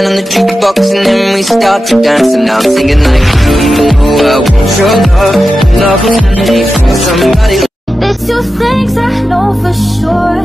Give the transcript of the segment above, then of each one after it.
hand on the jukebox and then we start to dance And I'm singing like, do you know I want your love? Love was handmade for somebody There's two things I know for sure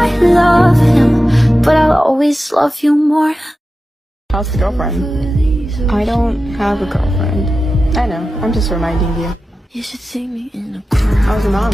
I love him, but I'll always love you more How's the girlfriend? I don't have a girlfriend. I know, I'm just reminding you. You should see me in a crowd How's your mom?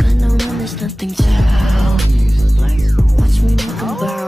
I know when there's nothing to help Watch me make a oh. bow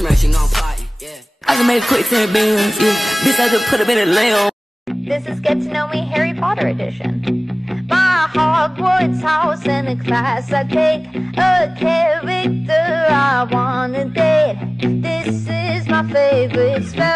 Olay, do face smashing on plotting. Yeah. I can make a quick 10 bands. Yeah. Bitch, I just put a bit of lamb. This is Get to Know Me Harry Potter edition. My Hogwarts house and the class I take. A character I want to date. This is my favorite spell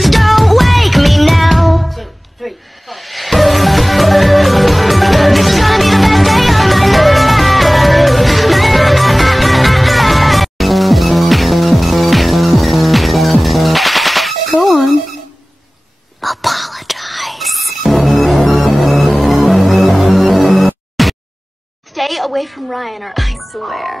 Stay away from Ryan or I swear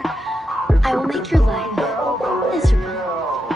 I will make your life miserable.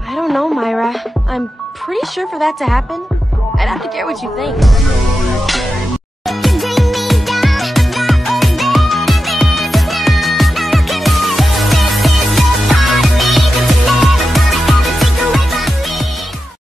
I don't know, Myra. I'm pretty sure for that to happen, I'd have to care what you think.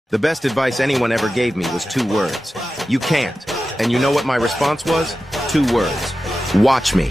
The best advice anyone ever gave me was two words. You can't. And you know what my response was? Two words. Watch me.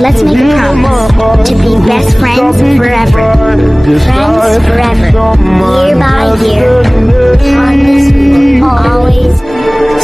Let's make a promise to be best friends forever. Friends forever. Year by year. On this we will always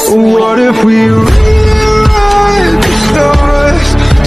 swear. What if we rewrite the stars?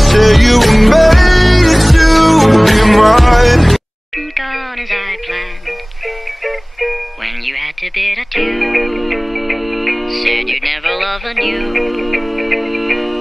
Say you were made to be mine. gone as I planned. When you had to bid adieu, said you'd never loving you.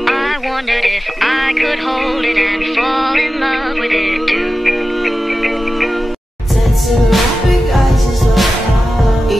I wondered if I could hold it and fall in love with it too.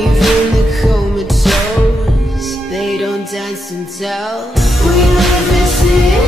Even the comatose, they don't dance and tell. We are missing.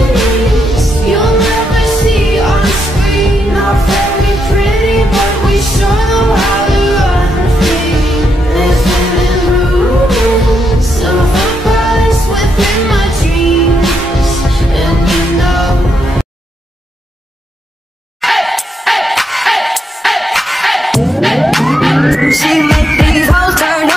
She